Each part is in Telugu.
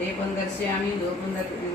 దీపం దర్శయామి ధూపం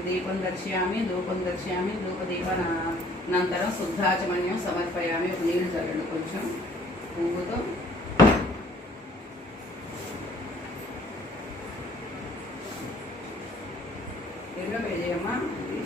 దీపం దర్శయామి ధూపం దర్శయామి ధూపదీప అనంతరం శుద్ధాచమన్యం సమర్పయామి. నీళ్ళు చల్లండి కొంచెం. పువ్వుతో. ఎన్నో పేజీ అమ్మా? ఇది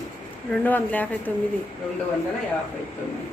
రెండు వందల యాభై తొమ్మిది. రెండు వందల యాభై తొమ్మిది.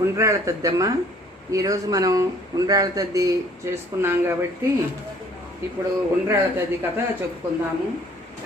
ఉండ్రాళ్ళ తద్దమ్మ. ఈరోజు మనం ఉండ్రాళ్ళ తద్ది చేసుకున్నాం కాబట్టి ఇప్పుడు ఉండ్రాళ్ళ తద్ది కథ చెప్పుకుందాము.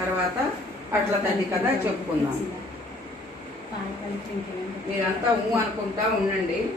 తర్వాత అట్ల తద్ది కథ చెప్పుకుందాం. మీరంతా ఊ అనుకుంటా ఉండండి.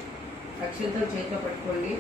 అక్షింతలు చేతిలో పట్టుకోండి.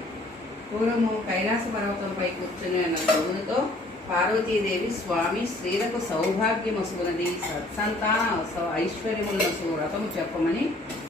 పూర్వము కైలాస పర్వతంపై కూర్చుని అన్న ప్రభువుతో పార్వతీదేవి స్వామి స్త్రీలకు సౌభాగ్యమసుకున్నది సత్సంతాన ఐశ్వర్యములను వ్రతము చెప్పమని